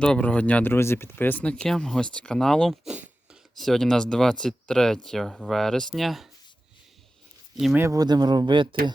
Доброго дня, друзі, підписники, гості каналу. Сьогодні у нас 23 вересня. І ми будемо робити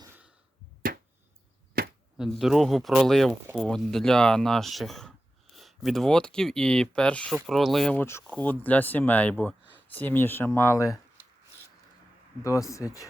другу проливку для наших відводків і першу проливочку для сімей, бо сім'ї ще мали досить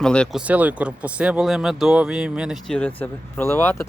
велику силу і корпуси були медові, ми не хотіли це проливати.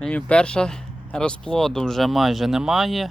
І перша розплоду вже майже немає.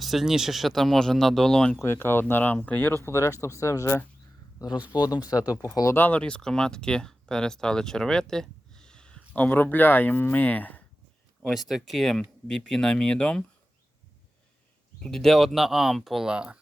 Сильніше ще там може на долоньку, яка одна рамка. Є розплод, решта все вже з розплодом, все то похолодало різко, матки перестали червити. Обробляємо ми ось таким біпінамідом. Тут йде одна ампула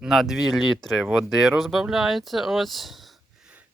на 2 літри води розбавляється. ось.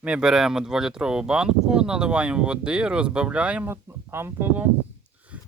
Ми беремо 2-літрову банку, наливаємо води, розбавляємо ампулу.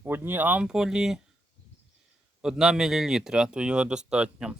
В одній ампулі 1 мл, то його достатньо.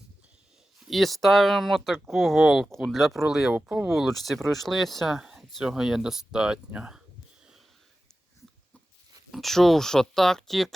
І ставимо таку голку для проливу. По вуличці пройшлися, цього є достатньо. Чув, що тактик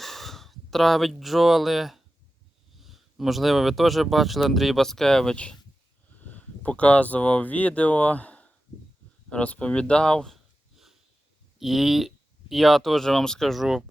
травить бджоли. Можливо, ви теж бачили Андрій Баскевич. Показував відео, розповідав. І я теж вам скажу,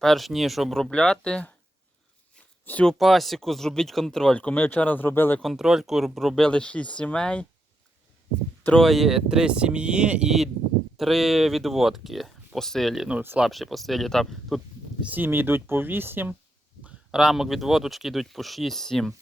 перш ніж обробляти всю пасіку, зробіть контрольку. Ми вчора зробили контрольку, робили 6 сімей, троє, 3 сім'ї і 3 відводки по силі, ну, слабші по силі. Там, тут сім'ї йдуть по 8, рамок відводочки йдуть по 6-7.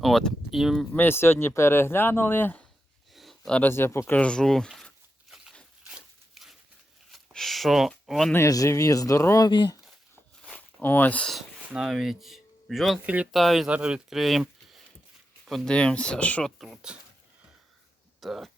От. І ми сьогодні переглянули. Зараз я покажу що вони живі, здорові. Ось, навіть бджолки літають, зараз відкриємо. Подивимося, що тут. Так.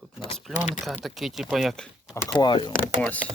Тут у нас пленка, такий, типу як акваріум. Ось.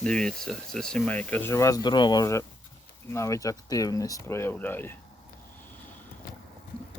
Дивіться, це сімейка. Жива, здорова, вже навіть активність проявляє.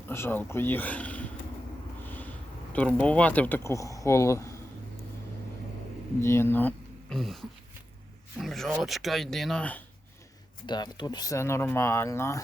Жалко їх турбувати в таку холод. Діно. Жолочка йди на. Так, тут все нормально.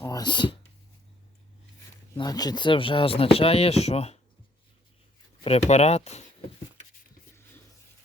Ось. Значить, це вже означає, що препарат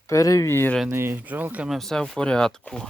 перевірений. Бджолками все в порядку.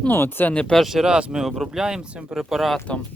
Ну, це не перший раз ми обробляємо цим препаратом.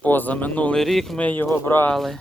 Поза минулий рік ми його брали.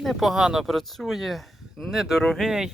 Непогано працює, недорогий.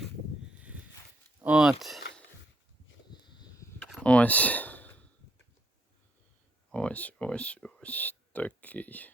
От. Ось. Ось ось ось такий.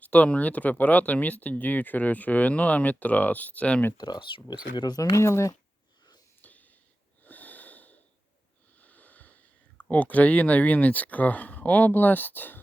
100 мл препарату містить діючу речовину амітраз. Це амітраз, щоб ви собі розуміли. Україна, Вінницька область.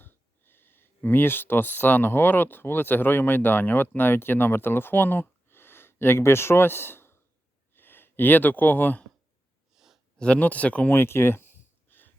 Місто Сангород, вулиця Героїв Майдані. От навіть є номер телефону. Якби щось, є до кого звернутися, кому які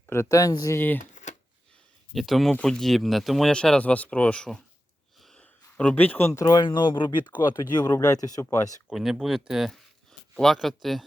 претензії і тому подібне. Тому я ще раз вас прошу. Робіть контрольну обробітку, а тоді обробляйте всю пасіку. Не будете плакати.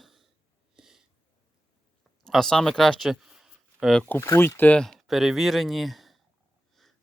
А саме краще е, купуйте перевірені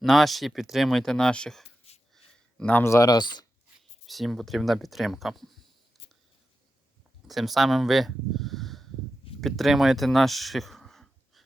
наші, підтримуйте наших. Нам зараз всім потрібна підтримка. Цим самим ви підтримуєте наших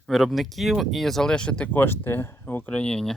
виробників і залишите кошти в Україні.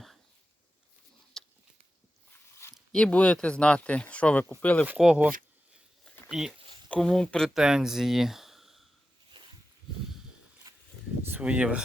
І будете знати, що ви купили, в кого і кому претензії свої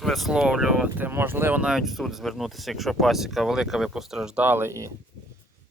висловлювати. Можливо, навіть в суд звернутися, якщо пасіка велика, ви постраждали і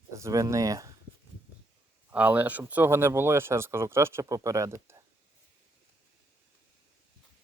з вини. Але щоб цього не було, я ще раз кажу, краще попередити.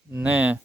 Не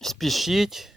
спішіть.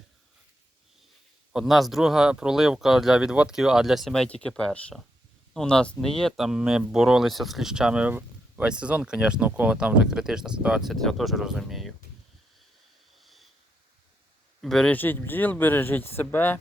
Одна з друга проливка для відводків, а для сімей тільки перша. Ну, У нас не є, там ми боролися з кліщами весь сезон, звісно, у кого там вже критична ситуація, я теж розумію. Бережіть бджіл, бережіть себе.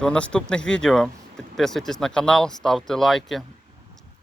До наступних відео. Підписуйтесь на канал, ставте лайки,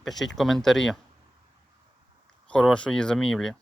пишіть коментарі. Хорошої замівлі.